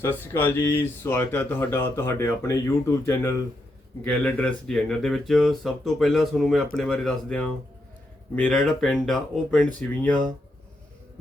ਸਤਿ ਸ਼੍ਰੀ ਅਕਾਲ ਜੀ, ਸਵਾਗਤ ਹੈ ਤੁਹਾਡਾ, ਤੁਹਾਡੇ ਆਪਣੇ YouTube ਚੈਨਲ ਗੈਲ ਡਰੈਸ ਡਿਜ਼ਾਈਨਰ ਦੇ ਵਿੱਚ। ਸਭ ਤੋਂ ਪਹਿਲਾਂ ਤੁਹਾਨੂੰ ਮੈਂ ਆਪਣੇ ਬਾਰੇ ਦੱਸ ਦਿਆਂ ਮੇਰਾ ਜਿਹੜਾ ਪਿੰਡ ਆ, ਉਹ ਪਿੰਡ ਸਿਵੀਆਂ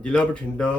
ਜ਼ਿਲ੍ਹਾ ਬਠਿੰਡਾ।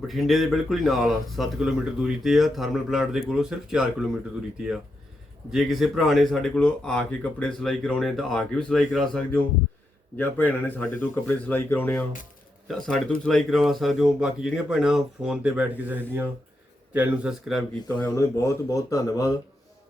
ਬਠਿੰਡੇ ਦੇ ਬਿਲਕੁਲ ਹੀ ਨਾਲ ਆ 7 ਕਿਲੋਮੀਟਰ ਦੂਰੀ ਤੇ ਆ। ਥਰਮਲ ਪਲਾਂਟ ਦੇ ਕੋਲੋਂ ਸਿਰਫ 4 ਕਿਲੋਮੀਟਰ ਦੂਰੀ ਤੇ ਆ। ਜੇ ਕਿਸੇ ਭਰਾ ਨੇ ਸਾਡੇ ਕੋਲੋਂ ਆ ਕੇ ਕੱਪੜੇ ਸਿਲਾਈ ਕਰਾਉਣੇ ਆ, ਤਾਂ ਆ ਕੇ ਵੀ ਸਿਲਾਈ ਕਰਾ ਸਕਦੇ ਹੋ। ਜਾਂ ਭੈਣਾਂ ਨੇ ਸਾਡੇ ਤੋਂ ਕੱਪੜੇ ਸਿਲਾਈ ਕਰਾਉਣੇ ਆ, ਤਾਂ ਸਾਡੇ ਤੋਂ ਸਿਲਾਈ ਕਰਵਾ ਸਕਦੇ ਹੋ। ਬਾਕੀ ਜਿਹੜੀਆਂ ਭੈਣਾਂ ਫੋਨ ਤੇ ਬੈਠ ਕੇ ਸਿੱਖਦੀਆਂ ਚੈਨਲ ਨੂੰ ਸਬਸਕ੍ਰਾਈਬ ਕੀਤਾ ਹੋਇਆ, ਉਹਨਾਂ ਦਾ ਬਹੁਤ ਬਹੁਤ ਧੰਨਵਾਦ।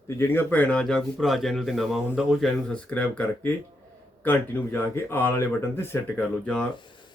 ਤੇ ਜਿਹੜੀਆਂ ਭੈਣਾਂ ਜਾਂ ਕੋਈ ਭਰਾ ਚੈਨਲ ਤੇ ਨਵਾਂ ਹੁੰਦਾ, ਉਹ ਚੈਨਲ ਨੂੰ ਸਬਸਕ੍ਰਾਈਬ ਕਰਕੇ ਘੰਟੀ ਨੂੰ ਵਜਾ ਕੇ ਆਲ ਵਾਲੇ ਬਟਨ ਤੇ ਸੈੱਟ ਕਰ ਲਓ, ਜਾਂ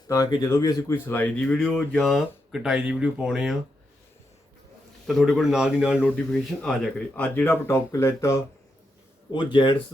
ਤਾਂ ਕਿ ਜਦੋਂ ਵੀ ਅਸੀਂ ਕੋਈ ਸਿਲਾਈ ਦੀ ਵੀਡੀਓ ਜਾਂ ਕਟਾਈ ਦੀ ਵੀਡੀਓ ਪਾਉਣੇ ਆ, ਤਾਂ ਤੁਹਾਡੇ ਕੋਲ ਨਾਲ ਦੀ ਨਾਲ ਨੋਟੀਫਿਕੇਸ਼ਨ ਆ ਜਾ ਕਰੇ। ਅੱਜ ਜਿਹੜਾ ਆਪਾਂ ਟੌਪਿਕ ਲੈਤਾ ਉਹ ਜੈਂਟਸ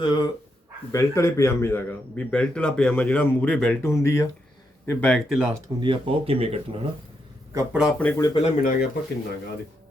ਬੈਲਟ ਵਾਲੇ ਪਜਾਮੇ ਦਾਗਾ ਵੀ ਬੈਲਟ ਵਾਲਾ ਪਜਾਮਾ ਜਿਹੜਾ ਮੂਰੇ ਬੈਲਟ ਹੁੰਦੀ ਆ, ਤੇ ਬੈਕ ਤੇ ਲਾਸਟ ਹੁੰਦੀ ਆ, ਆਪਾਂ ਉਹ ਕਿਵੇਂ ਕੱਟਣਾ, ਹਨਾ? ਕੱਪੜਾ ਆਪਣੇ ਕੋਲੇ ਪਹਿਲਾਂ ਮਿਲਾਂਗੇ, ਆਪਾਂ ਕਿੰਨਾ ਗਾ ਦੇਖੋ।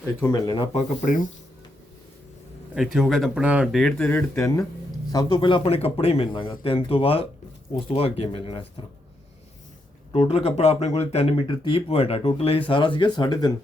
ਇੱਥੋਂ ਮਿਲ ਲੈਣਾ ਆਪਾਂ ਕੱਪੜੇ ਨੂੰ। ਇੱਥੇ ਹੋ ਗਿਆ ਤਾਂ ਆਪਣਾ ਡੇਢ ਤੇ ਡੇਢ 3 ਸਭ ਤੋਂ ਪਹਿਲਾਂ ਆਪਣੇ ਕੱਪੜੇ ਹੀ ਮਿਲਣਾਗਾ। 3 ਤੋਂ ਬਾਅਦ ਉਸ ਤੋਂ ਬਾਅਦ ਅੱਗੇ ਮਿਲਣਾ ਇਸ ਤਰ੍ਹਾਂ। ਟੋਟਲ ਕੱਪੜਾ ਆਪਣੇ ਕੋਲੇ 3 ਮੀਟਰ 30 ਪੁਆਇੰਟ ਆ। ਟੋਟਲ ਇਹ ਸਾਰਾ ਸੀਗਾ 3.5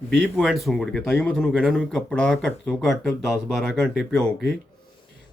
20 ਪੁਆਇੰਟ ਸੁੰਗੜ ਕੇ। ਤਾਂ ਹੀ ਮੈਂ ਤੁਹਾਨੂੰ ਕਹਿਣਾ ਨੂੰ ਵੀ ਕੱਪੜਾ ਘੱਟ ਤੋਂ ਘੱਟ 10 12 ਘੰਟੇ ਭਿਉਂ ਕੇ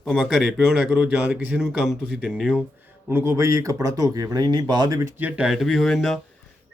ਭਾਵੇਂ ਘਰੇ ਭਿਉਂ ਲਿਆ ਕਰੋ, ਜਾਂ ਤਾਂ ਕਿਸੇ ਨੂੰ ਵੀ ਕੰਮ ਤੁਸੀਂ ਦਿੰਨੇ ਹੋ, ਉਹਨੂੰ ਕਹੋ ਬਈ ਇਹ ਕੱਪੜਾ ਧੋ ਕੇ ਬਣਾਈ। ਨਹੀਂ, ਬਾਅਦ ਦੇ ਵਿੱਚ ਕੀ ਹੈ ਟਾਈਟ ਵੀ ਹੋ ਜਾਂਦਾ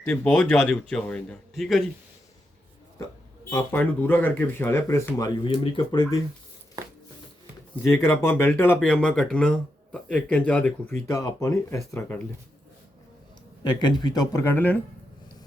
ਤੇ ਬਹੁਤ ਜ਼ਿਆਦਾ ਉੱਚਾ ਹੋ ਜਾਂਦਾ। ਠੀਕ ਹੈ ਜੀ? ਆਪਾਂ ਇਹਨੂੰ ਦੂਰਾ ਕਰਕੇ ਵਿਛਾ ਲਿਆ ਪ੍ਰੈਸ ਮਾਰੀ ਹੋਈ ਹੈ ਮੇਰੀ ਕੱਪੜੇ ਤੇ। ਜੇਕਰ ਆਪਾਂ ਬੈਲਟ ਵਾਲਾ ਪਜਾਮਾ ਕੱਟਣਾ, ਤਾਂ 1 ਇੰਚ ਆ ਦੇਖੋ ਫੀਤਾ ਆਪਾਂ ਨੇ ਇਸ ਤਰ੍ਹਾਂ ਕੱਢ ਲਿਆ। 1 ਇੰਚ ਫੀਤਾ ਉੱਪਰ ਕੱਢ ਲੈਣਾ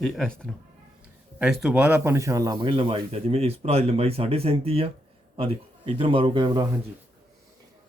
ਇਹ ਇਸ ਤਰ੍ਹਾਂ। ਇਸ ਤੋਂ ਬਾਅਦ ਆਪਾਂ ਨਿਸ਼ਾਨ ਲਾਵਾਂਗੇ ਲੰਬਾਈ ਦਾ, ਜਿਵੇਂ ਇਸ ਭਰਾ ਦੀ ਲੰਬਾਈ 37.5 ਆ। ਆ ਦੇਖੋ, ਇਧਰ ਮਾਰੋ ਕੈਮਰਾ, ਹਾਂਜੀ।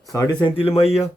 37.5 ਲੰਬਾਈ ਆ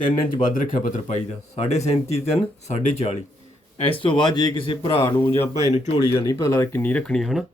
3 ਇੰਚ ਵੱਧ ਰੱਖਿਆ ਪਤਰਪਾਈ ਦਾ 37.5 3 40 ਇਸ ਤੋਂ ਬਾਅਦ ਜੇ ਕਿਸੇ ਭਰਾ ਨੂੰ ਜਾਂ ਭੈਣ ਨੂੰ ਝੋਲੀ ਦਾ ਨਹੀਂ ਪਤਾ ਲੱਗਦਾ ਕਿੰਨੀ ਰੱਖਣੀ ਹੈ ਹਨਾ?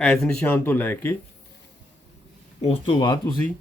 ਐਸ ਨਿਸ਼ਾਨ ਤੋਂ ਲੈ ਕੇ ਉਸ ਤੋਂ ਬਾਅਦ ਤੁਸੀਂ,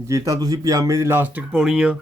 ਜੇ ਤਾਂ ਤੁਸੀਂ ਪਜਾਮੇ ਦੀ ਲਾਸਟਿਕ ਪਾਉਣੀ ਆ,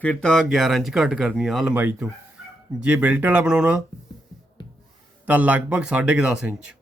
ਫਿਰ ਤਾਂ 11 ਇੰਚ ਘੱਟ ਕਰਨੀ ਆ ਆਹ ਲੰਬਾਈ ਤੋਂ। ਜੇ ਬੈਲਟ ਵਾਲਾ ਬਣਾਉਣਾ, ਤਾਂ ਲਗਭਗ 10.5 ਇੰਚ।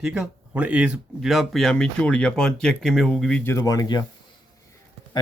ਠੀਕ ਆ? ਹੁਣ ਇਸ ਜਿਹੜਾ ਪਜਾਮੀ ਝੋਲੀ ਆਪਾਂ ਚੈੱਕ ਕਿਵੇਂ ਹੋਊਗੀ ਵੀ ਜਦੋਂ ਬਣ ਗਿਆ।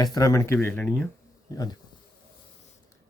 ਇਸ ਤਰ੍ਹਾਂ ਬਣ ਕੇ ਵੇਖ ਲੈਣੀ ਆ। ਆ ਦੇਖੋ।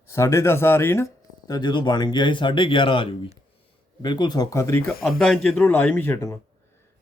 10.5 ਆ ਰਹੀ ਨਾ, ਤਾਂ ਜਦੋਂ ਬਣ ਗਿਆ ਇਹ 11.5 ਆ ਜਾਊਗੀ। ਬਿਲਕੁਲ ਸੌਖਾ ਤਰੀਕਾ, ਅੱਧਾ ਇੰਚ ਇਧਰੋਂ ਲਾਜ਼ਮੀ ਛੱਡਣਾ।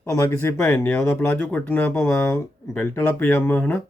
ਭਾਵੇਂ ਕਿਸੇ ਭੈਣ ਨੇ ਉਹਦਾ ਪਲਾਜੋ ਕੱਟਣਾ, ਭਾਵੇਂ ਬੈਲਟ ਵਾਲਾ ਪਜਾਮਾ, ਹਨਾ?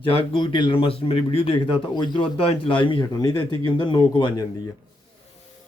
ਜਾਂ ਕੋਈ ਟੇਲਰ ਮਾਸਟਰ ਮੇਰੀ ਵੀਡੀਓ ਦੇਖਦਾ ਤਾਂ ਉਹ ਇਧਰੋਂ ਅੱਧਾ ਇੰਚ ਲਾਜ਼ਮੀ ਛੱਡਣਾ ਨਹੀਂ ਤਾਂ ਇੱਥੇ ਕੀ ਹੁੰਦਾ, ਨੋਕ ਬਣ ਜਾਂਦੀ ਆ।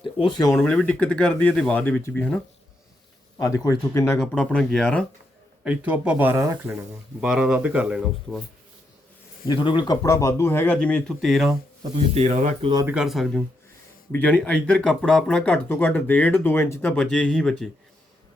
ਤੇ ਉਹ ਸਿਉਣ ਵੇਲੇ ਵੀ ਦਿੱਕਤ ਕਰਦੀ ਹੈ ਤੇ ਬਾਅਦ ਦੇ ਵਿੱਚ ਵੀ, ਹਨਾ? ਆ ਦੇਖੋ, ਇੱਥੋਂ ਕਿੰਨਾ ਕੱਪੜਾ ਆਪਣਾ 11 ਇੱਥੋਂ ਆਪਾਂ 12 ਰੱਖ ਲੈਣਾ ਵਾ। 12 ਦਾ ਅੱਧ ਕਰ ਲੈਣਾ ਉਸ ਤੋਂ ਬਾਅਦ। ਜੇ ਤੁਹਾਡੇ ਕੋਲ ਕੱਪੜਾ ਵਾਧੂ ਹੈਗਾ, ਜਿਵੇਂ ਇੱਥੋਂ 13 ਤਾਂ ਤੁਸੀਂ 13 ਰੱਖ ਕੇ ਉਹਦਾ ਅੱਧ ਕਰ ਸਕਦੇ ਹੋ। ਵੀ ਜਾਨੀ ਇੱਧਰ ਕੱਪੜਾ ਆਪਣਾ ਘੱਟ ਤੋਂ ਘੱਟ 1.5 2 ਇੰਚ ਤਾਂ ਬਚੇ ਹੀ ਬਚੇ।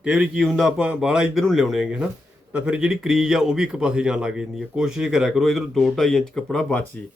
ਕਈ ਵਾਰੀ ਕੀ ਹੁੰਦਾ, ਆਪਾਂ ਬਾਹਲਾ ਇੱਧਰ ਨੂੰ ਲਿਆਉਣੇ ਹੈਗੇ ਹਨਾ, ਤਾਂ ਫਿਰ ਜਿਹੜੀ ਕਰੀਜ ਆ, ਉਹ ਵੀ ਇੱਕ ਪਾਸੇ ਜਾਣ ਲੱਗ ਜਾਂਦੀ ਹੈ ਕੋਸ਼ਿਸ਼ ਕਰਿਆ ਕਰੋ, ਇਧਰ 2 2.5 ਇੰਚ ਕੱਪੜਾ ਬਚ ਜੇ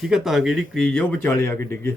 ਠੀਕ ਹੈ ਤਾਂ ਕਿ ਜਿਹੜੀ ਕਰੀਜ ਆ, ਉਹ ਵਿਚਾਲੇ ਆ ਕੇ ਡਿੱਗੇ।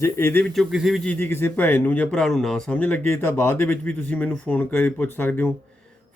ਜੇ ਇਹਦੇ ਵਿੱਚੋਂ ਕਿਸੇ ਵੀ ਚੀਜ਼ ਦੀ ਕਿਸੇ ਭੈਣ ਨੂੰ ਜਾਂ ਭਰਾ ਨੂੰ ਨਾ ਸਮਝ ਲੱਗੇ, ਤਾਂ ਬਾਅਦ ਦੇ ਵਿੱਚ ਵੀ ਤੁਸੀਂ ਮੈਨੂੰ ਫੋਨ ਕਰਕੇ ਪੁੱਛ ਸਕਦੇ ਹੋ।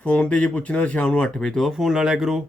ਫੋਨ ਤੇ ਜੇ ਪੁੱਛਣਾ ਤਾਂ ਸ਼ਾਮ ਨੂੰ 8 ਵਜੇ ਤੋਂ ਬਾਅਦ ਫੋਨ ਲਾ ਲਿਆ ਕਰੋ।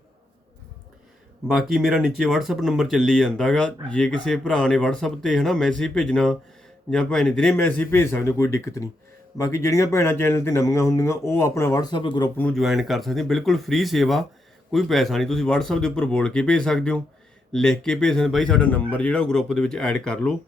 ਬਾਕੀ ਮੇਰਾ ਨੀਚੇ WhatsApp ਨੰਬਰ ਚੱਲੀ ਜਾਂਦਾਗਾ ਜੇ ਕਿਸੇ ਭਰਾ ਨੇ WhatsApp ਤੇ ਹਨਾ ਮੈਸੇਜ ਭੇਜਣਾ ਜਾਂ ਭਾਈ ਨੇ ਦਿਨੇ ਮੈਸੇਜ ਭੇਜ ਸਕਦੇ ਹੋ, ਕੋਈ ਦਿੱਕਤ ਨਹੀਂ। ਬਾਕੀ ਜਿਹੜੀਆਂ ਭੈਣਾਂ ਚੈਨਲ ਤੇ ਨਵੀਆਂ ਹੁੰਦੀਆਂ ਉਹ ਆਪਣਾ WhatsApp ਗਰੁੱਪ ਨੂੰ ਜੁਆਇਨ ਕਰ ਸਕਦੇ ਬਿਲਕੁਲ ਫ੍ਰੀ ਸੇਵਾ ਕੋਈ ਪੈਸਾ ਨਹੀਂ। ਤੁਸੀਂ WhatsApp ਦੇ ਉੱਪਰ ਬੋਲ ਕੇ ਭੇਜ ਸਕਦੇ ਹੋ ਲਿਖ ਕੇ ਭੇਜ ਸਕਦੇ ਬਾਈ ਸਾਡਾ ਨੰਬਰ ਜਿਹੜਾ ਉਹ ਗਰੁੱਪ ਦੇ ਵਿੱਚ ਐਡ ਕਰ ਲਓ।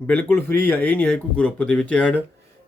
ਬਿਲਕੁਲ ਫ੍ਰੀ ਆ ਇਹ ਨਹੀਂ ਹੈ ਕੋਈ ਗਰੁੱਪ ਦੇ ਵਿੱਚ ਐਡ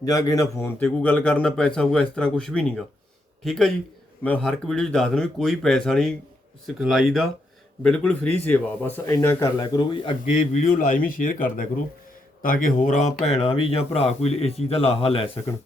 ਜਾਂ ਕਿਸੇ ਨਾਲ ਫੋਨ ਤੇ ਕੋਈ ਗੱਲ ਕਰਨ ਦਾ ਪੈਸਾ ਹੋਊਗਾ ਇਸ ਤਰ੍ਹਾਂ ਕੁਝ ਵੀ ਨਹੀਂਗਾ ਠੀਕ ਹੈ ਜੀ? ਮੈਂ ਹਰ ਇੱਕ ਵੀਡੀਓ 'ਚ ਦੱਸ ਦਿੰਦਾ ਵੀ ਕੋਈ ਪੈਸਾ ਨਹੀਂ ਸਿਖਲਾਈ ਦਾ। ਬਿਲਕੁਲ ਫ੍ਰੀ ਸੇਵਾ ਬਸ ਇੰਨਾ ਕਰ ਲਿਆ ਕਰੋ ਵੀ ਅੱਗੇ ਵੀਡੀਓ ਲਾਜ਼ਮੀ ਸ਼ੇਅਰ ਕਰਦਿਆ ਕਰੋ। ਤਾਂ ਕਿ ਹੋਰਾਂ ਭੈਣਾਂ ਵੀ ਜਾਂ ਭਰਾ ਕੋਈ ਇਸ ਚੀਜ਼ ਦਾ ਲਾਹਾ ਲੈ ਸਕਣ।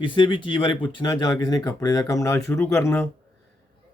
ਕਿਸੇ ਵੀ ਚੀਜ਼ ਬਾਰੇ ਪੁੱਛਣਾ ਜਾਂ ਕਿਸੇ ਨੇ ਕੱਪੜੇ ਦਾ ਕੰਮ ਨਾਲ ਸ਼ੁਰੂ ਕਰਨਾ,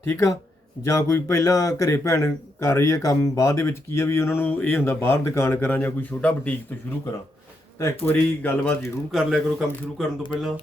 ਠੀਕ ਆ? ਜਾਂ ਕੋਈ ਪਹਿਲਾਂ ਘਰੇ ਭੈਣ ਕਰ ਰਹੀ ਹੈ ਕੰਮ, ਬਾਅਦ ਦੇ ਵਿੱਚ ਕੀ ਹੈ ਵੀ ਉਹਨਾਂ ਨੂੰ ਇਹ ਹੁੰਦਾ ਬਾਹਰ ਦੁਕਾਨ ਕਰਾਂ ਜਾਂ ਕੋਈ ਛੋਟਾ ਬੁਟੀਕ ਤੋਂ ਸ਼ੁਰੂ ਕਰਾਂ। ਤਾਂ ਇੱਕ ਵਾਰੀ ਗੱਲਬਾਤ ਜ਼ਰੂਰ ਕਰ ਲਿਆ ਕਰੋ ਕੰਮ ਸ਼ੁਰੂ ਕਰਨ ਤੋਂ ਪਹਿਲਾਂ,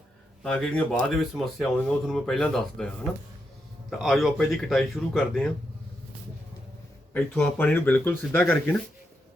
ਤਾਂ ਕਿ ਜਿਹੜੀਆਂ ਬਾਅਦ ਦੇ ਵਿੱਚ ਸਮੱਸਿਆ ਆਉਂਦੀਆਂ ਉਹ ਤੁਹਾਨੂੰ ਮੈਂ ਪਹਿਲਾਂ ਦੱਸਦਾ ਹਾਂ, ਹਨਾ? ਤਾਂ ਆਜੋ ਆਪਾਂ ਇਹਦੀ ਕਟਾਈ ਸ਼ੁਰੂ ਕਰਦੇ ਹਾਂ। ਇੱਥੋਂ ਆਪਾਂ ਇਹਨੂੰ ਬਿਲਕੁਲ ਸਿੱਧਾ ਕਰਕੇ ਨਾ,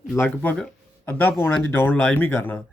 ਲਗਭਗ ਅੱਧਾ ਪੌਣਾ ਇੰਚ ਡਾਊਨ ਲਾਜ਼ਮੀ ਕਰਨਾ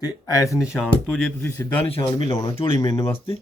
ਤੇ ਐਸ ਨਿਸ਼ਾਨ ਤੋਂ ਜੇ ਤੁਸੀਂ ਸਿੱਧਾ ਨਿਸ਼ਾਨ ਵੀ ਲਾਉਣਾ ਝੋਲੀ ਮੇਨ ਵਾਸਤੇ,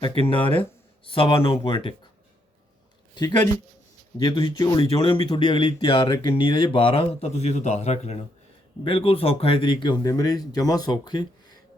ਤਾਂ ਕਿੰਨਾ ਆ ਰਿਹਾ? ਸਵਾ 9.1 ਠੀਕ ਆ ਜੀ? ਜੇ ਤੁਸੀਂ ਝੋਲੀ ਚਾਹੁੰਦੇ ਹੋ ਵੀ ਤੁਹਾਡੀ ਅਗਲੀ ਤਿਆਰ ਹੈ ਕਿੰਨੀ ਰਹੇ 12 ਤਾਂ ਤੁਸੀਂ ਇਥੋਂ 10 ਰੱਖ ਲੈਣਾ। ਬਿਲਕੁਲ ਸੌਖਾ ਇਹ ਤਰੀਕੇ ਹੁੰਦੇ ਮੇਰੇ, ਜਮਾ ਸੌਖੇ।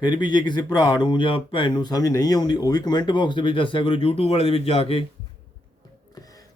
ਫਿਰ ਵੀ ਜੇ ਕਿਸੇ ਭਰਾ ਨੂੰ ਜਾਂ ਭੈਣ ਨੂੰ ਸਮਝ ਨਹੀਂ ਆਉਂਦੀ, ਉਹ ਵੀ ਕਮੈਂਟ ਬਾਕਸ ਦੇ ਵਿੱਚ ਦੱਸਿਆ ਕਰੋ, YouTube ਵਾਲੇ ਦੇ ਵਿੱਚ ਜਾ ਕੇ।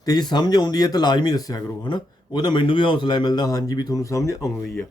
ਤੇ ਜੇ ਸਮਝ ਆਉਂਦੀ ਹੈ ਤਾਂ ਲਾਜ਼ਮੀ ਦੱਸਿਆ ਕਰੋ, ਹਨਾ? ਉਹਦਾ ਮੈਨੂੰ ਵੀ ਹੌਸਲਾ ਮਿਲਦਾ, ਹਾਂਜੀ, ਵੀ ਤੁਹਾਨੂੰ ਸਮਝ ਆਉਂਦੀ ਆ।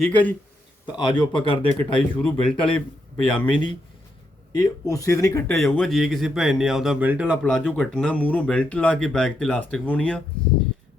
ਠੀਕ ਹੈ ਜੀ? ਤਾਂ ਆਜੋ ਆਪਾਂ ਕਰਦੇ ਹਾਂ ਕਟਾਈ ਸ਼ੁਰੂ ਬੈਲਟ ਵਾਲੇ ਪਜਾਮੇ ਦੀ। ਇਹ ਉਸੇ ਦਿਨ ਹੀ ਕੱਟਿਆ ਜਾਊਗਾ ਜੇ ਕਿਸੇ ਭੈਣ ਨੇ ਆਪਦਾ ਬੈਲਟ ਵਾਲਾ ਪਲਾਜੋ ਕੱਟਣਾ ਮੂਹਰੋਂ ਬੈਲਟ ਲਾ ਕੇ ਬੈਕ ਤੇ ਇਲਾਸਟਿਕ ਪਾਉਣੀ ਆ।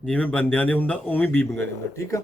ਜਿਵੇਂ ਬੰਦਿਆਂ ਦੇ ਹੁੰਦਾ ਉਵੇਂ ਬੀਬੀਆਂ ਦੇ ਹੁੰਦਾ ਠੀਕ ਆ?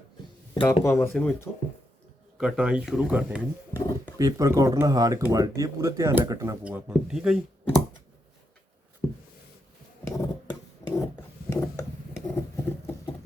ਤਾਂ ਆਪਾਂ ਬਸ ਇਹਨੂੰ ਇੱਥੋਂ ਕਟਾਈ ਸ਼ੁਰੂ ਕਰਦੇ ਹਾਂ ਜੀ। ਪੇਪਰ ਕਾਟਨ ਹਾਰਡ ਕੁਆਲਿਟੀ ਹੈ ਪੂਰਾ ਧਿਆਨ ਨਾਲ ਕੱਟਣਾ ਪਊਗਾ ਆਪਾਂ ਨੂੰ, ਠੀਕ ਹੈ ਜੀ?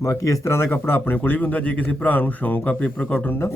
ਬਾਕੀ ਇਸ ਤਰ੍ਹਾਂ ਦਾ ਕੱਪੜਾ ਆਪਣੇ ਕੋਲ ਵੀ ਹੁੰਦਾ, ਜੇ ਕਿਸੇ ਭਰਾ ਨੂੰ ਸ਼ੌਂਕ ਆ ਪੇਪਰ ਕਾਟਨ ਦਾ,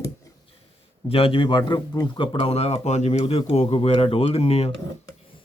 ਜਾਂ ਜਿਵੇਂ ਵਾਟਰਪ੍ਰੂਫ ਕੱਪੜਾ ਆਉਂਦਾ, ਆਪਾਂ ਜਿਵੇਂ ਉਹਦੇ ਕੋਕ ਵਗੈਰਾ ਡੋਲ ਦਿੰਨੇ ਆ।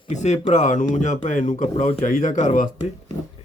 ਕਿਸੇ ਭਰਾ ਨੂੰ ਜਾਂ ਭੈਣ ਨੂੰ ਕੱਪੜਾ ਉਹ ਚਾਹੀਦਾ ਘਰ ਵਾਸਤੇ,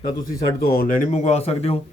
ਤਾਂ ਤੁਸੀਂ ਸਾਡੇ ਤੋਂ ਆਨਲਾਈਨ ਵੀ ਮੰਗਵਾ ਸਕਦੇ ਹੋ,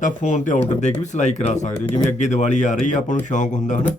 ਤਾਂ ਫੋਨ ਤੇ ਆਰਡਰ ਦੇ ਕੇ ਵੀ ਸਿਲਾਈ ਕਰਾ ਸਕਦੇ ਹੋ। ਜਿਵੇਂ ਅੱਗੇ ਦੀਵਾਲੀ ਆ ਰਹੀ ਆ, ਆਪਾਂ ਨੂੰ ਸ਼ੌਂਕ ਹੁੰਦਾ ਹਨਾ,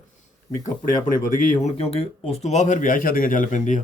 ਵੀ ਕੱਪੜੇ ਆਪਣੇ ਵਧ ਗਏ ਹੁਣ, ਕਿਉਂਕਿ ਉਸ ਤੋਂ ਬਾਅਦ ਫਿਰ ਵਿਆਹ ਸ਼ਾਦੀਆਂ ਚੱਲ ਪੈਂਦੀਆਂ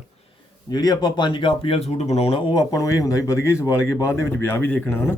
ਜਿਹੜੀ ਆਪਾਂ ਪੰਜ ਕਾਪੀ ਵਾਲਾ ਸੂਟ ਬਣਾਉਣਾ, ਉਹ ਆਪਾਂ ਨੂੰ ਇਹ ਹੁੰਦਾ ਵੀ ਵਧ ਗਈ ਸਵਾਲ ਕੇ ਬਾਅਦ ਦੇ ਵਿੱਚ ਵਿਆਹ ਵੀ ਦੇਖਣਾ ਹਨਾ।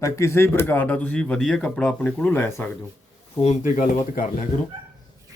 ਤਾਂ ਕਿਸੇ ਵੀ ਪ੍ਰਕਾਰ ਦਾ ਤੁਸੀਂ ਵਧੀਆ ਕੱਪੜਾ ਆਪਣੇ ਕੋਲੋਂ ਲੈ ਸਕਦੇ ਹੋ। ਫੋਨ ਤੇ ਗੱਲਬਾਤ ਕਰ ਲਿਆ ਕਰੋ।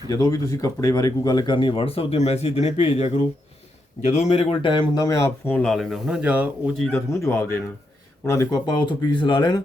ਜਦੋਂ ਵੀ ਤੁਸੀਂ ਕੱਪੜੇ ਬਾਰੇ ਕੋਈ ਗੱਲ ਕਰਨੀ, WhatsApp ਤੇ ਮੈਸੇਜ ਦਿਨੇ ਭੇਜ ਦਿਆ ਕਰੋ। ਜਦੋਂ ਮੇਰੇ ਕੋਲ ਟਾਈਮ ਹੁੰਦਾ, ਮੈਂ ਆਪ ਫੋਨ ਲਾ ਲੈਣਾ ਹਨਾ, ਜਾਂ ਉਹ ਚੀਜ਼ ਦਾ ਤੁਹਾਨੂੰ ਜਵਾਬ ਦੇਣਾ ਉਹਨਾਂ ਦੇਖੋ, ਆਪਾਂ ਉੱਥੋਂ ਪੀਸ ਲਾ ਲੈਣਾ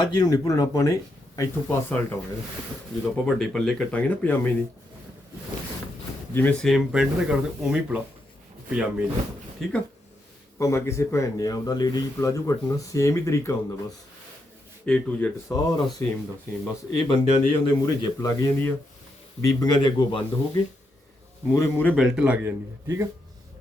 ਅੱਜ ਜਿਹਨੂੰ ਨਹੀਂ ਭੁੱਲਣਾ ਆਪਾਂ ਨੇ, ਇੱਥੋਂ ਪਾਸਾ ਉਲਟਾਉਣਾ ਇਹਦਾ। ਜਦੋਂ ਆਪਾਂ ਵੱਡੇ ਪੱਲੇ ਕੱਟਾਂਗੇ ਨਾ ਪਜਾਮੇ ਦੇ, ਜਿਵੇਂ ਸੇਮ ਪੈਂਟ ਤੇ ਕਰਦੇ, ਉਵੇਂ ਹੀ ਪਲਾ ਪਜਾਮੇ ਦਾ, ਠੀਕ ਆ? ਭਾਵੇਂ ਕਿਸੇ ਭੈਣ ਨੇ ਆਪਦਾ ਲੇਡੀਜ਼ ਪਲਾਜੋ ਕੱਟਣਾ ਸੇਮ ਹੀ ਤਰੀਕਾ ਹੁੰਦਾ ਬਸ। A to Z ਸਾਰਾ ਸੇਮ ਦਾ ਸੇਮ ਬਸ ਇਹ ਬੰਦਿਆਂ ਦੇ ਹੁੰਦੇ ਮੂਰੇ ਜਿਪ ਲੱਗ ਜਾਂਦੀ ਆ, ਬੀਬੀਆਂ ਦੇ ਅੱਗੋਂ ਬੰਦ ਹੋ ਕੇ ਮੂਰੇ ਮੂਰੇ ਬੈਲਟ ਲੱਗ ਜਾਂਦੀ ਹੈ ਠੀਕ ਆ?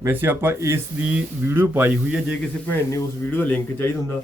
ਵੈਸੇ ਆਪਾਂ ਇਸ ਦੀ ਵੀਡੀਓ ਪਾਈ ਹੋਈ ਹੈ ਜੇ ਕਿਸੇ ਭੈਣ ਨੇ ਉਸ ਵੀਡੀਓ ਦਾ ਲਿੰਕ ਚਾਹੀਦਾ ਹੁੰਦਾ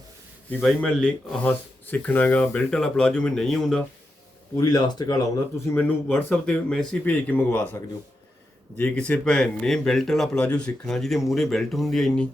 ਵੀ ਬਾਈ ਮੈਂ ਲਿੰਕ ਆਹ ਸਿੱਖਣਾਗਾ ਬੈਲਟ ਵਾਲਾ ਪਲਾਜੋ ਮੈਂ ਨਹੀਂ ਆਉਂਦਾ, ਪੂਰੀ ਲਾਸਟਿਕ ਵਾਲਾ ਆਉਂਦਾ, ਤੁਸੀਂ ਮੈਨੂੰ WhatsApp ਤੇ ਮੈਸੇਜ ਭੇਜ ਕੇ ਮੰਗਵਾ ਸਕਦੇ ਹੋ। ਜੇ ਕਿਸੇ ਭੈਣ ਨੇ ਬੈਲਟ ਵਾਲਾ ਪਲਾਜੋ ਸਿੱਖਣਾ, ਜਿਹਦੇ ਮੂਰੇ ਬੈਲਟ ਹੁੰਦੀ ਹੈ ਇੰਨੀ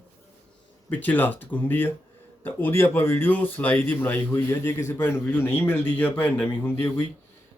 ਪਿੱਛੇ ਲਾਸਟਿਕ ਹੁੰਦੀ ਆ। ਤਾਂ ਉਹਦੀ ਆਪਾਂ ਵੀਡੀਓ ਸਲਾਈ ਦੀ ਬਣਾਈ ਹੋਈ ਹੈ ਜੇ ਕਿਸੇ ਭੈਣ ਨੂੰ ਵੀਡੀਓ ਨਹੀਂ ਮਿਲਦੀ ਜਾਂ ਭੈਣ ਨਵੀਂ ਹੁੰਦੀ ਹੈ ਕੋਈ,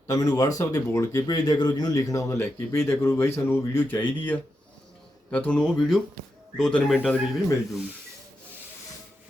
ਤਾਂ ਮੈਨੂੰ WhatsApp ਤੇ ਬੋਲ ਕੇ ਭੇਜ ਦਿਆ ਕਰੋ। ਜਿਹਨੂੰ ਲਿਖਣਾ ਆਉਂਦਾ ਲੈ ਕੇ ਭੇਜ ਦਿਆ ਕਰੋ। ਬਾਈ ਸਾਨੂੰ ਉਹ ਵੀਡੀਓ ਚਾਹੀਦੀ ਆ। ਤਾਂ ਤੁਹਾਨੂੰ ਉਹ ਵੀਡੀਓ 2-3 ਮਿੰਟਾਂ ਦੇ ਵਿੱਚ ਵੀ ਮਿਲ ਜੂਗੀ।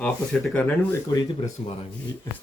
ਆਪ ਸੈੱਟ ਕਰ ਲੈਣ ਨੂੰ ਇੱਕ ਵਾਰੀ ਤੇ ਪ੍ਰੈਸ ਮਾਰਾਂਗੇ। ਇਸ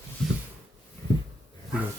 ਤਰ੍ਹਾਂ।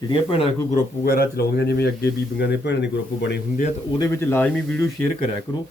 ਜਿਹੜੀਆਂ ਭੈਣਾਂ ਕੋਈ ਗਰੁੱਪ ਵਗੈਰਾ ਚਲਾਉਂਦੀਆਂ, ਜਿਵੇਂ ਅੱਗੇ ਬੀਬੀਆਂ ਦੇ ਭੈਣਾਂ ਦੇ ਗਰੁੱਪ ਬਣੇ ਹੁੰਦੇ ਆ, ਤਾਂ ਉਹਦੇ ਵਿੱਚ ਲਾਜ਼ਮੀ ਵੀਡੀਓ ਸ਼ੇਅਰ ਕਰਿਆ ਕਰੋ।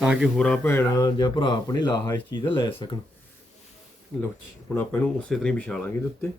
ਤਾਂ ਕਿ ਹੋਰਾਂ ਭੈਣਾਂ ਜਾਂ ਭਰਾ ਆਪਣੇ ਲਾਹਾ ਇਸ ਚੀਜ਼ ਦਾ ਲੈ ਸਕਣ। ਲਓ ਜੀ, ਹੁਣ ਆਪਾਂ ਇਹਨੂੰ ਉਸੇ ਤਰ੍ਹਾਂ ਹੀ ਵਿਛਾ ਲਾਂਗੇ ਇਹਦੇ ਉੱਤੇ।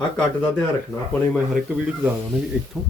ਆਹ ਕੱਟ ਦਾ ਧਿਆਨ ਰੱਖਣਾ, ਆਪਾਂ ਨੇ ਮੈਂ ਹਰ ਇੱਕ ਵੀਡੀਓ ਚ ਦੱਸਦਾ ਨਾ ਵੀ ਇੱਥੋਂ,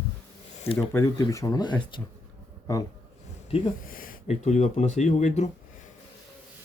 ਜਦੋਂ ਆਪਾਂ ਇਹਦੇ ਉੱਤੇ ਵਿਛਾਉਣਾ ਨਾ, ਇਸ ਤਰ੍ਹਾਂ। ਹਾਂ ਠੀਕ ਆ? ਇੱਥੋਂ ਜਦੋਂ ਆਪਣਾ ਸਹੀ ਹੋ ਗਿਆ ਇਧਰੋਂ।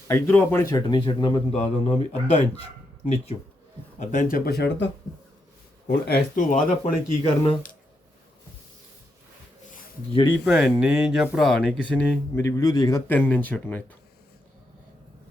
ਇਧਰੋਂ ਆਪਾਂ ਨੇ ਛੱਡ ਨਹੀਂ ਛੱਡਣਾ ਮੈਂ ਤੁਹਾਨੂੰ ਦੱਸ ਦਿੰਦਾ ਵੀ ਅੱਧਾ ਇੰਚ ਨੀਚੋਂ। ਅੱਧਾ ਇੰਚ ਆਪਾਂ ਛੱਡਤਾ। ਹੁਣ ਇਸ ਤੋਂ ਬਾਅਦ ਆਪਾਂ ਨੇ ਕੀ ਕਰਨਾ? ਜਿਹੜੀ ਭੈਣ ਨੇ ਜਾਂ ਭਰਾ ਨੇ ਕਿਸੇ ਨੇ ਮੇਰੀ ਵੀਡੀਓ ਦੇਖਦਾ 3 ਇੰਚ ਛੱਟਣਾ ਇੱਥੋਂ।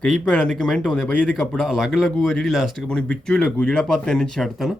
ਕਈ ਭੈਣਾਂ ਦੇ ਕਮੈਂਟ ਆਉਂਦੇ ਆ ਬਾਈ ਇਹਦੇ ਕੱਪੜਾ ਅਲੱਗ ਲੱਗੂਗਾ ਜਿਹੜੀ ਇਲਾਸਟਿਕ ਪਾਉਣੀ ਵਿੱਚੋਂ ਹੀ ਲੱਗੂ, ਜਿਹੜਾ ਆਪਾਂ 3 ਇੰਚ ਛੱਡਤਾ ਨਾ,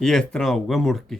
ਇਹ ਇਸ ਤਰ੍ਹਾਂ ਆਊਗਾ ਮੁੜ ਕੇ।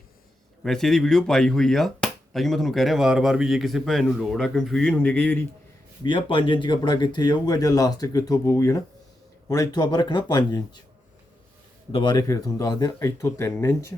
ਵੈਸੇ ਇਹਦੀ ਵੀਡੀਓ ਪਾਈ ਹੋਈ ਆ, ਤਾਂ ਕਿ ਮੈਂ ਤੁਹਾਨੂੰ ਕਹਿ ਰਿਹਾ, ਵਾਰ-ਵਾਰ ਵੀ ਜੇ ਕਿਸੇ ਭੈਣ ਨੂੰ ਲੋੜ ਆ ਕਨਫਿਊਜ਼ਨ ਹੁੰਦੀ ਹੈ ਕਈ ਵਾਰੀ, ਵੀ ਆ 5 ਇੰਚ ਕੱਪੜਾ ਕਿੱਥੇ ਜਾਊਗਾ ਜਾਂ ਇਲਾਸਟਿਕ ਕਿੱਥੋਂ ਪਊਗੀ ਹੈ ਨਾ ਹੁਣ ਇੱਥੋਂ ਆਪਾਂ ਰੱਖਣਾ 5 ਇੰਚ। ਦੁਬਾਰੇ ਫਿਰ ਤੁਹਾਨੂੰ ਦੱਸਦੇ ਆ, ਇੱਥੋਂ 3 ਇੰਚ।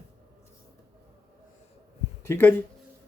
ਠੀਕ ਆ ਜੀ?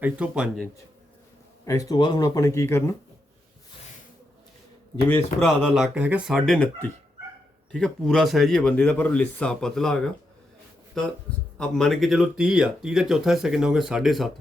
ਇੱਥੋਂ 5 ਇੰਚ। ਇਸ ਤੋਂ ਬਾਅਦ ਹੁਣ ਆਪਾਂ ਨੇ ਕੀ ਕਰਨਾ? ਜਿਵੇਂ ਇਸ ਭਰਾ ਦਾ ਲੱਕ ਹੈਗਾ 29.5 ਠੀਕ ਹੈ ਪੂਰਾ ਸਾਈਜ਼ ਹੀ ਹੈ ਬੰਦੇ ਦਾ, ਪਰ ਲਿੱਸਾ ਪਤਲਾ ਹੈਗਾ। ਤਾਂ ਆਪ ਮੰਨ ਕੇ ਚਲੋ 30 ਆ 30 ਦਾ ਚੌਥਾ ਹਿੱਸਾ ਕਿੰਨਾ ਹੋ ਗਿਆ? 7.5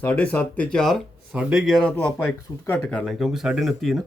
7.5 ਤੇ 4 11.5 ਤੋਂ ਆਪਾਂ ਇੱਕ ਸੂਟ ਘੱਟ ਕਰ ਲਾਂਗੇ ਕਿਉਂਕਿ 29.5 ਹੈ ਨਾ।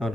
ਹਾਂ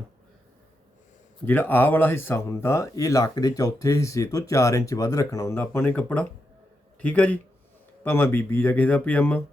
ਜਿਹੜਾ ਆਹ ਵਾਲਾ ਹਿੱਸਾ ਹੁੰਦਾ, ਇਹ ਲੱਕ ਦੇ ਚੌਥੇ ਹਿੱਸੇ ਤੋਂ 4 ਇੰਚ ਵੱਧ ਰੱਖਣਾ ਹੁੰਦਾ ਆਪਾਂ ਨੇ ਕੱਪੜਾ। ਠੀਕ ਹੈ ਜੀ? ਭਾਵੇਂ ਬੀਬੀ ਦਾ ਕਿਸੇ ਦਾ ਪਜਾਮਾ।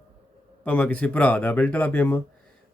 ਭਾਵੇਂ ਕਿਸੇ ਭਰਾ ਦਾ ਬੈਲਟ ਵਾਲਾ ਪਜਾਮਾ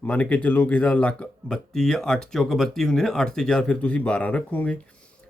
ਮੰਨ ਕੇ ਚੱਲੋ ਕਿਸੇ ਦਾ ਲੱਕ 32 ਆ 8 ਚੌਕ 32 ਹੁੰਦੇ ਨੇ 8 ਤੇ 4 ਫਿਰ ਤੁਸੀਂ 12 ਰੱਖੋਗੇ।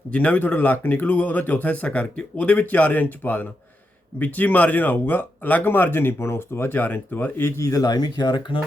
ਜਿੰਨਾ ਵੀ ਤੁਹਾਡਾ ਲੱਕ ਨਿਕਲੂਗਾ, ਉਹਦਾ ਚੌਥਾ ਹਿੱਸਾ ਕਰਕੇ ਉਹਦੇ ਵਿੱਚ 4 ਇੰਚ ਪਾ ਦੇਣਾ। ਵਿੱਚ ਹੀ ਮਾਰਜਨ ਆਊਗਾ, ਅਲੱਗ ਮਾਰਜਨ ਨਹੀਂ ਪਾਉਣਾ ਉਸ ਤੋਂ ਬਾਅਦ 4 ਇੰਚ ਤੋਂ ਬਾਅਦ। ਇਹ ਚੀਜ਼ ਦਾ ਲਾਜ਼ਮੀ ਖਿਆਲ ਰੱਖਣਾ।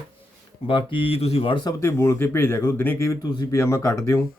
ਬਾਕੀ ਤੁਸੀਂ WhatsApp ਤੇ ਬੋਲ ਕੇ ਭੇਜ ਦਿਆ ਕਰੋ, ਦਿਨੇ ਕਈ ਵੀ ਤੁਸੀਂ ਪਜਾਮਾ ਕੱਟਦੇ ਹੋ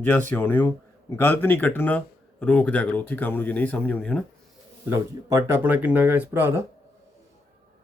ਜਾਂ ਸਿਉਣੇ ਹੋ। ਗਲਤ ਨਹੀਂ ਕੱਟਣਾ, ਰੋਕ ਦਿਆ ਕਰੋ, ਉੱਥੇ ਕੰਮ ਨੂੰ ਜੇ ਨਹੀਂ ਸਮਝ ਆਉਂਦੀ, ਹਨਾ। ਲਓ ਜੀ, ਪੱਟ ਆਪਣਾ ਕਿੰਨਾ ਹੈਗਾ ਇਸ ਭਰਾ ਦਾ?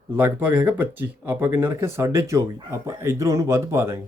ਲਗਭਗ ਹੈਗਾ 25 ਆਪਾਂ ਕਿੰਨਾ ਰੱਖਿਆ? 24.5 ਆਪਾਂ ਇਧਰੋਂ ਉਹਨੂੰ ਵੱਧ ਪਾ ਦਾਂਗੇ।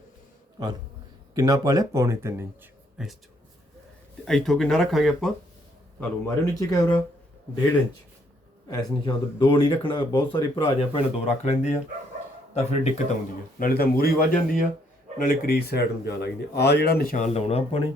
ਆ ਕਿੰਨਾ ਪਾ ਲਿਆ? ਪੌਣੇ 3 ਇੰਚ, ਇਸ ਚ। ਤੇ ਇੱਥੋਂ ਕਿੰਨਾ ਰੱਖਾਂਗੇ ਆਪਾਂ? ਆ ਮਾਰਿਓ ਨੀਚੇ ਕੈਮਰਾ 1.5 ਇੰਚ। ਐਸ ਨਿਸ਼ਾਨ ਤੋਂ ਦੋ ਨਹੀਂ ਰੱਖਣਾ, ਬਹੁਤ ਸਾਰੇ ਭਰਾ ਜਾਂ ਭੈਣਾਂ ਦੋ ਰੱਖ ਲੈਂਦੇ ਆ, ਤਾਂ ਫਿਰ ਦਿੱਕਤ ਆਉਂਦੀ ਆ। ਨਾਲੇ ਤਾਂ ਮੂਰੀ ਵੱਜ ਜਾਂਦੀ ਆ, ਨਾਲੇ ਕਰੀਸ ਸਾਈਡ ਨੂੰ ਜ਼ਿਆਦਾ ਜਾਂਦੀ ਆ। ਜਿਹੜਾ ਨਿਸ਼ਾਨ ਲਾਉਣਾ ਆਪਾਂ ਨੇ,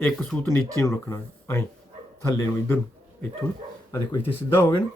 ਇੱਕ ਸੂਤ ਨੀਚੇ ਨੂੰ ਰੱਖਣਾ, ਐਂ, ਥੱਲੇ ਨੂੰ, ਇਧਰ ਨੂੰ, ਇੱਥੋਂ। ਆ ਦੇਖੋ, ਇੱਥੇ ਸਿੱਧਾ ਹੋ ਗਿਆ ਨਾ,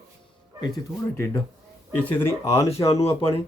ਇੱਥੇ ਥੋੜਾ ਟੇਢਾ। ਇਸੇ ਤਰ੍ਹਾਂ ਆ ਨਿਸ਼ਾਨ ਨੂੰ ਆਪਾਂ ਨੇ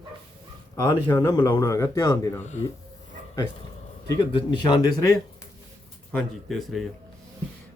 ਆ ਨਿਸ਼ਾਨ ਨਾਲ ਮਿਲਾਉਣਾ ਹੈਗਾ ਧਿਆਨ ਦੇ ਨਾਲ, ਇਹ ਇਸ ਤਰ੍ਹਾਂ। ਠੀਕ ਹੈ, ਦ- ਨਿਸ਼ਾਨ ਦਿਸ ਰਹੇ ਆ? ਹਾਂਜੀ, ਦਿਸ ਰਹੇ ਆ।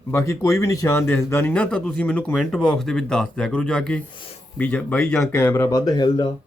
ਬਾਕੀ ਕੋਈ ਵੀ ਨਿਸ਼ਾਨ ਦਿਸਦਾ ਨਹੀਂ ਨਾ, ਤਾਂ ਤੁਸੀਂ ਮੈਨੂੰ ਕਮੈਂਟ ਬਾਕਸ ਦੇ ਵਿੱਚ ਦੱਸ ਦਿਆ ਕਰੋ ਜਾ ਕੇ ਵੀ ਜਾਂ- ਬਾਈ ਜਾਂ ਕੈਮਰਾ ਵੱਧ ਹਿੱਲਦਾ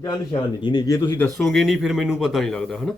ਜਾਂ ਨਿਸ਼ਾਨ ਨਹੀਂ ਦਿੰਦੇ ਜੇ ਤੁਸੀਂ ਦੱਸੋਗੇ ਨਹੀਂ, ਫਿਰ ਮੈਨੂੰ ਪਤਾ ਨਹੀਂ ਲੱਗਦਾ, ਹਨਾ?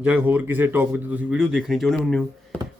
ਜਾਂ ਹੋਰ ਕਿਸੇ ਟੌਪਿਕ ਤੇ ਤੁਸੀਂ ਵੀਡੀਓ ਦੇਖਣੀ ਚਾਹੁੰਦੇ ਹੁੰਦੇ ਹੋ,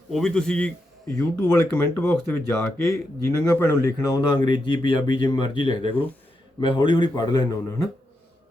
ਉਹ ਵੀ ਤੁਸੀਂ YouTube ਵਾਲੇ ਕਮੈਂਟ ਬਾਕਸ ਦੇ ਵਿੱਚ ਜਾ ਕੇ ਜਿਨ੍ਹਾਂ ਭੈਣਾਂ ਨੂੰ ਲਿਖਣਾ ਆਉਂਦਾ, ਅੰਗਰੇਜ਼ੀ, ਪੰਜਾਬੀ, ਜਿਵੇਂ ਮਰਜ਼ੀ ਲਿਖ ਦਿਆ ਕਰੋ। ਮੈਂ ਹੌਲੀ ਹੌਲੀ ਪੜ੍ਹ ਲੈਣਾ ਹੁੰਦਾ, ਹਨਾ?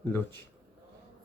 ਲਓ ਜੀ,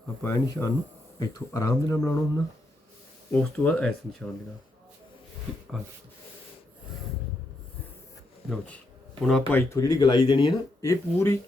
ਆਪਾਂ ਇਹ ਨਿਸ਼ਾਨ ਨੂੰ ਇੱਥੋਂ ਆਰਾਮ ਦੇ ਨਾਲ ਬਣਾਉਣਾ ਹੁੰਦਾ। ਉਸ ਤੋਂ ਬਾਅਦ ਐਸ ਨਿਸ਼ਾਨ ਦੇ ਨਾਲ। ਆ ਲਓ। ਜੀ, ਹੁਣ ਆਪਾਂ ਇੱਥੋਂ ਜਿਹੜੀ ਗਲਾਈ ਦੇਣੀ ਹੈ ਨਾ, ਇਹ ਪੂਰੀ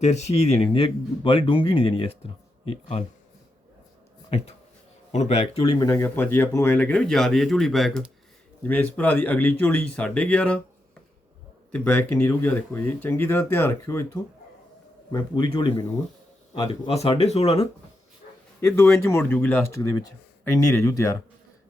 ਤਿਰਛੀ ਦੇਣੀ ਹੁੰਦੀ ਹੈ, ਵਾਲੀ ਡੂੰਗੀ ਨਹੀਂ ਦੇਣੀ ਇਸ ਤਰ੍ਹਾਂ। ਇਹ ਆਲ ਇੱਥੋਂ। ਹੁਣ ਬੈਕ ਝੋਲੀ ਮਿਣਾਂਗੇ ਆਪਾਂ, ਜੇ ਆਪਾਂ ਨੂੰ ਐ ਲੱਗੇ ਨਾ ਵੀ ਜ਼ਿਆਦਾ ਹੈ ਝੋਲੀ ਬੈਕ, ਜਿਵੇਂ ਇਸ ਭਰਾ ਦੀ ਅਗਲੀ ਝੋਲੀ 11.5 ਤੇ ਬੈਕ ਕਿੰਨੀ ਰਹੂਗੀ ਆ ਦੇਖੋ, ਇਹ ਚੰਗੀ ਤਰ੍ਹਾਂ ਧਿਆਨ ਰੱਖਿਓ ਇੱਥੋਂ। ਮੈਂ ਪੂਰੀ ਝੋਲੀ ਮਿਲੂਗਾ। ਆ ਦੇਖੋ ਆ 16.5 ਨਾ, ਇਹ 2 ਇੰਚ ਮੁੜ ਜੂਗੀ ਲਾਸਟਿਕ ਦੇ ਵਿੱਚ। ਇੰਨੀ ਰਹਿ ਜੂ ਤਿਆਰ।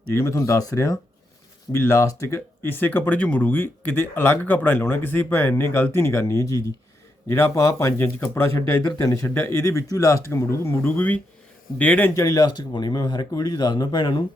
ਜਿਹੜੀ ਮੈਂ ਤੁਹਾਨੂੰ ਦੱਸ ਰਿਹਾ ਵੀ ਲਾਸਟਿਕ ਇਸੇ ਕੱਪੜੇ 'ਚ ਮੁੜੂਗੀ, ਕਿਤੇ ਅਲੱਗ ਕੱਪੜਾ ਨਹੀਂ ਲਾਉਣਾ, ਕਿਸੇ ਭੈਣ ਨੇ ਗਲਤੀ ਨਹੀਂ ਕਰਨੀ ਇਹ ਚੀਜ਼ ਦੀ। ਜਿਹੜਾ ਆਪਾਂ 5 ਇੰਚ ਕੱਪੜਾ ਛੱਡਿਆ, ਇਧਰ 3 ਛੱਡਿਆ, ਇਹਦੇ ਵਿੱਚੋਂ ਲਾਸਟਿਕ ਮੁੜੂਗੀ ਮੁੜੂਗੀ ਵੀ 1.5 ਇੰਚ ਵਾਲੀ ਲਾਸਟਿਕ ਪਾਉਣੀ। ਮੈਂ ਹਰ ਇੱਕ ਵੀਡੀਓ 'ਚ ਦੱਸਦਾ ਭੈਣਾਂ ਨੂੰ,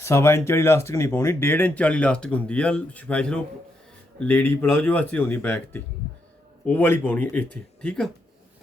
ਸਵਾ ਇੰਚ ਵਾਲੀ ਲਾਸਟਿਕ ਨਹੀਂ ਪਾਉਣੀ 1.5 ਇੰਚ ਵਾਲੀ ਲਾਸਟਿਕ ਹੁੰਦੀ ਆ ਸਪੈਸ਼ਲ ਲੇਡੀ ਪਲਾਜੋ ਵਾਸਤੇ ਹੁੰਦੀ ਬੈਕ ਤੇ, ਉਹ ਵਾਲੀ ਪਾਉਣੀ ਇੱਥੇ, ਠੀਕ ਆ?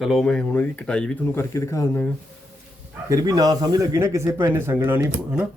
ਚਲੋ ਮੈਂ ਹੁਣ ਇਹਦੀ ਕਟਾਈ ਵੀ ਤੁਹਾਨੂੰ ਕਰਕੇ ਦਿਖਾ ਦਿੰਦਾਗਾ ਫਿਰ ਵੀ ਨਾ ਸਮਝ ਲੱਗੀ ਨਾ ਕਿਸੇ ਭੈਣ ਨੇ ਸੰਗਣਾ ਨਹੀਂ, ਹਨਾ?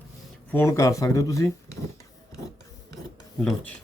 ਫੋਨ ਕਰ ਸਕਦੇ ਹੋ ਤੁਸੀਂ। ਲਓ ਜੀ,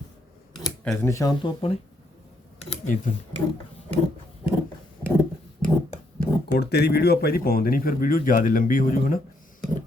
ਇਸ ਨਿਸ਼ਾਨ ਤੋਂ ਆਪਾਂ ਨੇ ਇਦਾਂ ਕੁੜਤੇ ਦੀ ਵੀਡੀਓ ਆਪਾਂ ਇਹਦੀ ਪਾਉਂਦੇ ਨਹੀਂ, ਫਿਰ ਵੀਡੀਓ ਜ਼ਿਆਦਾ ਲੰਬੀ ਹੋ ਜੂ, ਹਨਾ?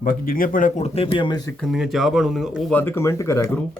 ਬਾਕੀ ਜਿਹੜੀਆਂ ਭੈਣਾਂ ਕੁੜਤੇ ਪਜਾਮੇ ਸਿੱਖਣ ਦੀਆਂ ਚਾਹ ਬਣ ਹੁੰਦੀਆਂ, ਉਹ ਵੱਧ ਕਮੈਂਟ ਕਰਿਆ ਕਰੋ।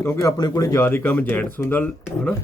ਕਿਉਂਕਿ ਆਪਣੇ ਕੋਲੇ ਜ਼ਿਆਦਾ ਕੰਮ ਜੈਂਟਸ ਹੁੰਦਾ, ਹਨਾ?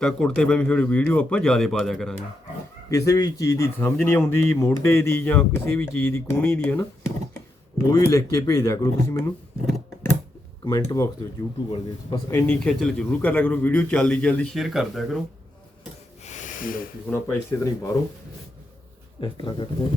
ਤਾਂ ਕੁੜਤੇ ਪਜਾਮੇ ਫਿਰ ਵੀਡੀਓ ਆਪਾਂ ਜ਼ਿਆਦਾ ਪਾ ਦਿਆ ਕਰਾਂਗੇ। ਕਿਸੇ ਵੀ ਚੀਜ਼ ਦੀ ਸਮਝ ਨਹੀਂ ਆਉਂਦੀ, ਮੋਢੇ ਦੀ ਜਾਂ ਕਿਸੇ ਵੀ ਚੀਜ਼ ਦੀ ਕੂਣੀ ਦੀ, ਹਨਾ? ਉਹ ਵੀ ਲਿਖ ਕੇ ਭੇਜ ਦਿਆ ਕਰੋ ਤੁਸੀਂ ਮੈਨੂੰ। ਕਮੈਂਟ ਬਾਕਸ ਦੇ ਵਿੱਚ, YouTube ਵਾਲੇ ਦੇ ਵਿੱਚ। ਬਸ ਇੰਨੀ ਖੇਚਲ ਜ਼ਰੂਰ ਕਰ ਲਿਆ ਕਰੋ, ਵੀਡੀਓ ਚੱਲਦੀ ਜਲਦੀ ਸ਼ੇਅਰ ਕਰ ਦਿਆ ਕਰੋ। ਹੁਣ ਆਪਾਂ ਇਸੇ ਤਰ੍ਹਾਂ ਹੀ ਬਾਹਰੋਂ। ਇਸ ਤਰ੍ਹਾਂ ਕੱਟਦੇ ਹਾਂ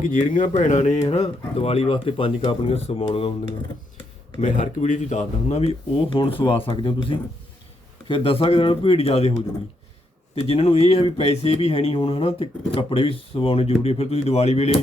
ਕਿ ਜਿਹੜੀਆਂ ਭੈਣਾਂ ਨੇ ਹਨਾ, ਦੀਵਾਲੀ ਵਾਸਤੇ ਪੰਜ ਕਾਪੜੀਆਂ ਸਵਾਉਣੀਆਂ ਹੁੰਦੀਆਂ। ਮੈਂ ਹਰ ਇੱਕ ਵੀਡੀਓ 'ਚ ਦੱਸਦਾ ਹੁੰਦਾ ਵੀ ਉਹ ਹੁਣ ਸਵਾ ਸਕਦੇ ਹੋ ਤੁਸੀਂ। ਫਿਰ ਦੱਸਾਂਗੇ ਕੁ ਨੂੰ ਭੀੜ ਜ਼ਿਆਦਾ ਹੋ ਜੂਗੀ। ਤੇ ਜਿਨ੍ਹਾਂ ਨੂੰ ਇਹ ਹੈ ਵੀ ਪੈਸੇ ਵੀ ਹੈ ਨਹੀਂ ਹੁਣ ਹਨਾ, ਤੇ ਕੱਪੜੇ ਵੀ ਸਵਾਉਣੇ ਜ਼ਰੂਰੀ ਹੈ ਫਿਰ ਤੁਸੀਂ ਦੀਵਾਲੀ ਵੇਲੇ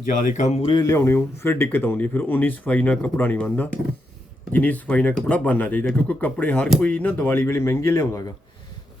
ਜ਼ਿਆਦਾ ਕੰਮ ਮੂਰੇ ਲਿਆਉਣੇ ਹੋ, ਫਿਰ ਦਿੱਕਤ ਆਉਂਦੀ ਹੈ ਫਿਰ ਉਨੀ ਸਫ਼ਾਈ ਨਾਲ ਕੱਪੜਾ ਨਹੀਂ ਬਣਦਾ। ਜਿੰਨੀ ਸਫ਼ਾਈ ਨਾਲ ਕੱਪੜਾ ਬਣਨਾ ਚਾਹੀਦਾ, ਕਿਉਂਕਿ ਕੱਪੜੇ ਹਰ ਕੋਈ ਨਾ ਦੀਵਾਲੀ ਵੇਲੇ ਮਹਿੰਗੇ ਲਿਆਉਂਦਾਗਾ।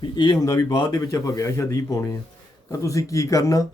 ਵੀ ਇਹ ਹੁੰਦਾ ਵੀ ਬਾਅਦ ਦੇ ਵਿੱਚ ਆਪਾਂ ਵਿਆਹ ਸ਼ਾਦੀ ਪਾਉਣੇ ਆ। ਤਾਂ ਤੁਸੀਂ ਕੀ ਕਰਨਾ?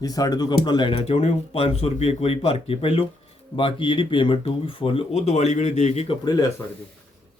ਜੇ ਸਾਡੇ ਤੋਂ ਕੱਪੜਾ ਲੈਣਾ ਚਾਹੁੰਦੇ ਹੋ 500 ਰੁਪਏ ਇੱਕ ਵਾਰੀ ਭਰ ਕੇ ਪਹਿਲੋ। ਬਾਕੀ ਜਿਹੜੀ ਪੇਮੈਂਟ ਹੋਊਗੀ ਫੁੱਲ ਉਹ ਦੀਵਾਲੀ ਵੇਲੇ ਦੇ ਕੇ ਕੱਪੜੇ ਲੈ ਸਕਦੇ ਹੋ।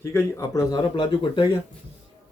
ਠੀਕ ਹੈ ਜੀ, ਆਪਣਾ ਸਾਰਾ ਪਲਾਜੋ ਕੱਟਿਆ ਗਿਆ।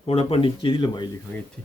ਹੁਣ ਆਪਾਂ ਨੀਚੇ ਦੀ ਲੰਬਾਈ ਲਿਖਾਂਗੇ ਇੱਥੇ।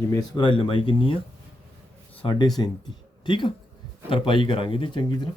ਜਿਵੇਂ ਇਸ ਭਰਾ ਦੀ ਲੰਬਾਈ ਕਿੰਨੀ ਆ? 37.5 ਠੀਕ ਆ? ਤਰਪਾਈ ਕਰਾਂਗੇ ਇਹਦੀ ਚੰਗੀ ਤਰ੍ਹਾਂ।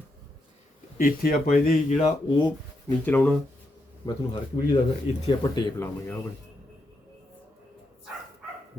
ਇੱਥੇ ਆਪਾਂ ਇਹਦੇ ਜਿਹੜਾ ਉਹ ਨੀਚੇ ਲਾਉਣਾ ਮੈਂ ਤੁਹਾਨੂੰ ਹਰ ਇੱਕ ਵੀਡੀਓ ਦੱਸਦਾ ਇੱਥੇ ਆਪਾਂ ਟੇਪ ਲਾਵਾਂਗੇ ਆਹ ਵਾਲੀ।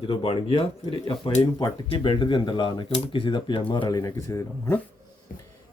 ਜਦੋਂ ਬਣ ਗਿਆ, ਫਿਰ ਆਪਾਂ ਇਹਨੂੰ ਪੱਟ ਕੇ ਬੈਲਟ ਦੇ ਅੰਦਰ ਲਾਣਾ ਕਿਉਂਕਿ ਕਿਸੇ ਦਾ ਪਜਾਮਾ ਰਲੇ ਨਾ ਕਿਸੇ ਦੇ ਨਾਲ, ਹਨਾ?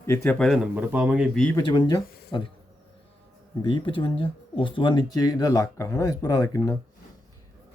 ਇੱਥੇ ਆਪਾਂ ਇਹਦਾ ਨੰਬਰ ਪਾਵਾਂਗੇ 2055 ਆ ਦੇਖੋ। 2055 ਉਸ ਤੋਂ ਬਾਅਦ ਨੀਚੇ ਇਹਦਾ ਲੱਕ ਆ, ਹਨਾ? ਇਸ ਭਰਾ ਦਾ ਕਿੰਨਾ?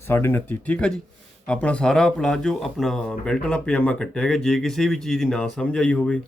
29.5 ਠੀਕ ਆ ਜੀ? ਆਪਣਾ ਸਾਰਾ ਪਲਾਜੋ, ਆਪਣਾ ਬੈਲਟ ਵਾਲਾ ਪਜਾਮਾ ਕੱਟਿਆ ਗਿਆ। ਜੇ ਕਿਸੇ ਵੀ ਚੀਜ਼ ਦੀ ਨਾ ਸਮਝ ਆਈ ਹੋਵੇ,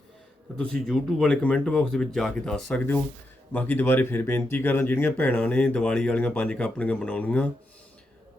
ਤਾਂ ਤੁਸੀਂ YouTube ਵਾਲੇ ਕਮੈਂਟ ਬਾਕਸ ਦੇ ਵਿੱਚ ਜਾ ਕੇ ਦੱਸ ਸਕਦੇ ਹੋ। ਬਾਕੀ ਦੁਬਾਰੇ ਫਿਰ ਬੇਨਤੀ ਕਰਦਾ, ਜਿਹੜੀਆਂ ਭੈਣਾਂ ਨੇ ਦੀਵਾਲੀ ਵਾਲੀਆਂ ਪੰਜ ਕਾਪੜੀਆਂ ਬਣਾਉਣੀਆਂ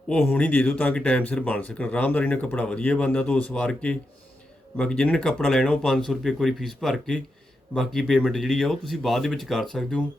ਉਹ ਹੁਣੀ ਦੇ ਦਿਓ ਤਾਂ ਕਿ ਟਾਈਮ ਸਿਰ ਬਣ ਸਕਣ। ਆਰਾਮਦਾਰੀ ਨਾਲ ਕੱਪੜਾ ਵਧੀਆ ਬਣਦਾ ਤੋਂ ਸਵਾਰ ਕੇ, ਬਾਕੀ ਜਿਹਨਾਂ ਨੇ ਕੱਪੜਾ ਲੈਣਾ ਉਹ 500 ਰੁਪਏ ਕੋਈ ਫੀਸ ਭਰ ਕੇ, ਬਾਕੀ ਪੇਮੈਂਟ ਜਿਹੜੀ ਆ ਉਹ ਤੁਸੀਂ ਬਾਅਦ ਦੇ ਵਿੱਚ ਕਰ ਸਕਦੇ ਹੋ।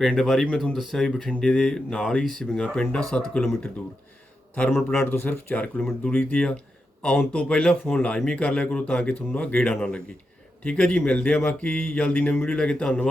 ਪਿੰਡ ਬਾਰੇ ਮੈਂ ਤੁਹਾਨੂੰ ਦੱਸਿਆ ਵੀ ਬਠਿੰਡੇ ਦੇ ਨਾਲ ਹੀ ਸਿਵਿੰਗਾ ਪਿੰਡ ਆ 7 ਕਿਲੋਮੀਟਰ ਦੂਰ। ਥਰਮਲ ਪਲਾਂਟ ਤੋਂ ਸਿਰਫ 4 ਕਿਲੋਮੀਟਰ ਦੂਰੀ ਤੇ ਆ। ਆਉਣ ਤੋਂ ਪਹਿਲਾਂ ਫੋਨ ਲਾਜ਼ਮੀ ਕਰ ਲਿਆ ਕਰੋ ਤਾਂ ਕਿ ਤੁਹਾਨੂੰ ਆ ਗੇੜਾ ਨਾ ਲੱਗੇ। ਠੀਕ ਹੈ ਜੀ, ਮਿਲਦੇ ਆ ਬਾਕੀ ਜਲਦੀ ਨਵੀਂ ਵੀਡੀਓ ਲੈ ਕੇ। ਧੰਨਵਾਦ।